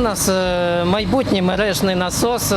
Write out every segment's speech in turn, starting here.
нас е, майбутній мережний насос е,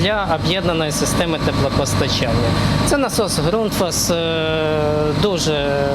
для об'єднаної системи теплопостачання. Це насос Grundfos, е, дуже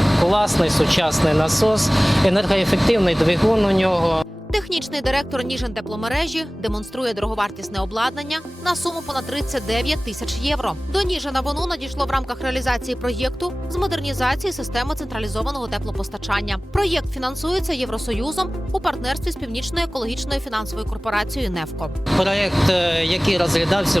класний сучасний насос, енергоефективний двигун у нього. Технічний директор Ніжин тепломережі демонструє дороговартісне обладнання на суму понад 39 тисяч євро. До Ніжина воно надійшло в рамках реалізації проєкту з модернізації системи централізованого теплопостачання. Проєкт фінансується Євросоюзом у партнерстві з північною екологічною фінансовою корпорацією НЕФКО. Проєкт, е, який розглядався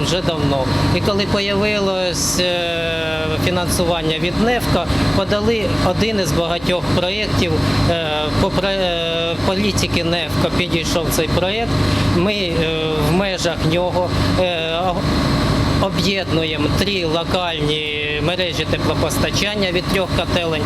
вже давно. І коли появилось е, фінансування від НЕФКО, подали один із багатьох проєктів. Е, По політики НЕФКО підійшов цей проєкт. Ми е, в межах нього е, об'єднуємо три локальні мережі теплопостачання від трьох котелень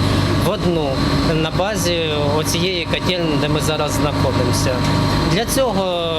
в одну на базі оцієї котельні, де ми зараз знаходимося. Для цього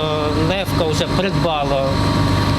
невка вже придбало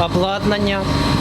обладнання,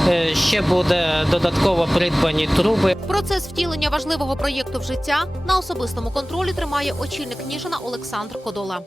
е, ще буде додатково придбані труби. Процес втілення важливого проєкту в життя на особистому контролі тримає очільник Ніжина Олександр Кодола.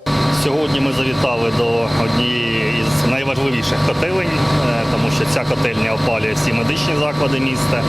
Сьогодні ми завітали до однієї із найважливіших котелень, е, тому що ця котельня опалює всі медичні заклади міста,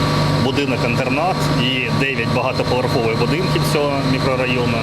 будинок-інтернат і 9 багатоповерхових будинків цього мікрорайону.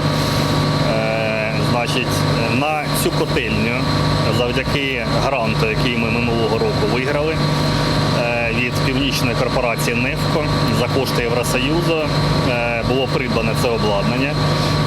Е, Значить, на цю котельню завдяки гранту, який ми минулого року виграли е, від північної корпорації НЕФКО за кошти Євросоюзу е, придбане це обладнання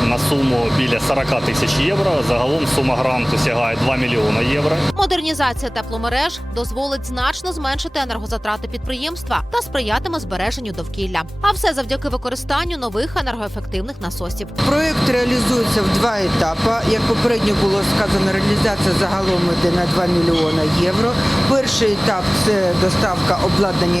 на суму біля 40 тисяч євро. Загалом сума гранту сягає 2 мільйони євро. Модернізація тепломереж дозволить значно зменшити енергозатрати підприємства та сприятиме збереженню довкілля. А все завдяки використанню нових енергоефективних насосів. Проект реалізується в два етапи. Як попередньо було сказано, реалізація загалом йде на 2 мільйона євро. Перший етап це доставка обладнання,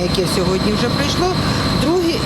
яке сьогодні вже прийшло.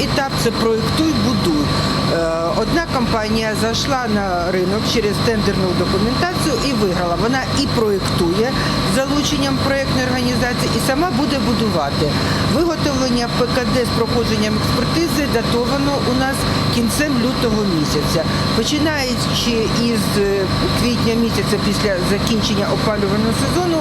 Етап це проєктуй, будуй. Е, Одна компанія зайшла на ринок через тендерну документацію і виграла. Вона і проєктує залученням проєктної організації, і сама буде будувати. Виготовлення ПКД з проходженням експертизи датовано у нас кінцем лютого місяця. Починаючи із е, квітня місяця після закінчення опалювального сезону,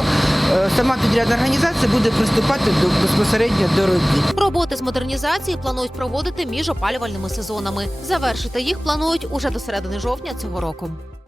сама підрядна організація буде приступати до безпосередньо до робіт. Роботи з модернізації планують проводити між опалювальними сезонами. Завершити їх планують уже до середини жовтня цього року.